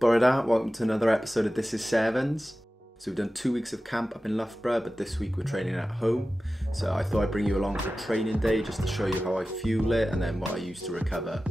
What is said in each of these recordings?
Bore da, welcome to another episode of This is Sevens. So we've done two weeks of camp up in Loughborough, but this week we're training at home. So I thought I'd bring you along for training day just to show you how I fuel it and then what I use to recover.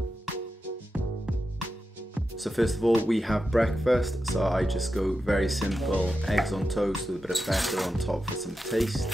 So first of all, we have breakfast. So I just go very simple, eggs on toast with a bit of feta on top for some taste.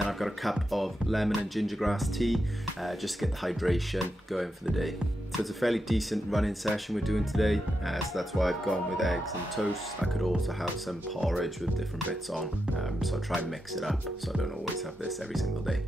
Then I've got a cup of lemon and ginger grass tea, uh, just to get the hydration going for the day. So it's a fairly decent running session we're doing today, uh, so that's why I've gone with eggs and toast. I could also have some porridge with different bits on, um, so I try and mix it up so I don't always have this every single day.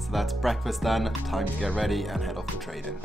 So that's breakfast done, time to get ready and head off for training.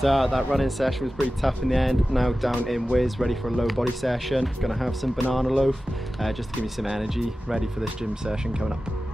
So that running session was pretty tough in the end. Now down in Wiz, ready for a low body session. Gonna have some banana loaf uh, just to give me some energy, ready for this gym session coming up.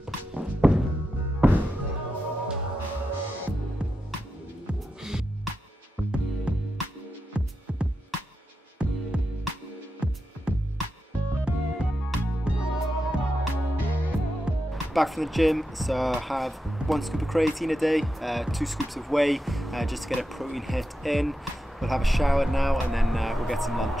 Back from the gym, so I have one scoop of creatine a day, uh, two scoops of whey, uh, just to get a protein hit in. We'll have a shower now and then uh, we'll get some lunch.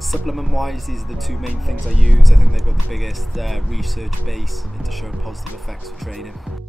Supplement wise, these are the two main things I use. I think they've got the biggest uh, research base into showing positive effects for training.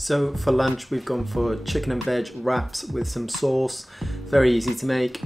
So for lunch we've gone for chicken and veg wraps with some sauce. Very easy to make.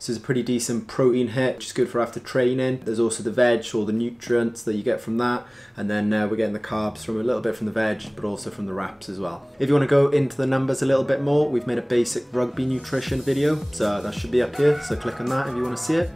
So it's a pretty decent protein hit, which is good for after training. There's also the veg, all the nutrients that you get from that. And then uh, we're getting the carbs from a little bit from the veg, but also from the wraps as well. If you want to go into the numbers a little bit more, we've made a basic rugby nutrition video. So that should be up here. So click on that if you want to see it.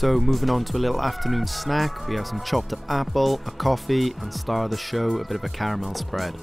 So moving on to a little afternoon snack, we have some chopped up apple, a coffee, and star of the show, a bit of a caramel spread.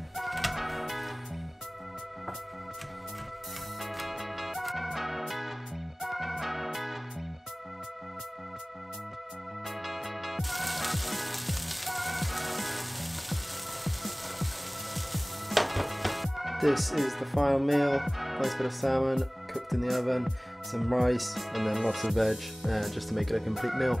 This is the final meal. Nice bit of salmon cooked in the oven, some rice, and then lots of veg, uh, just to make it a complete meal.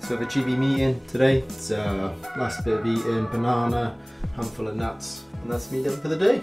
So the GB meeting today, it's uh, last bit of eating, banana, handful of nuts, and that's me done for the day.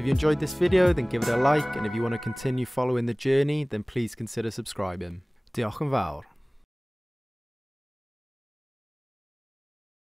If you enjoyed this video, then give it a like, and if you want to continue following the journey, then please consider subscribing. Diolch yn fawr.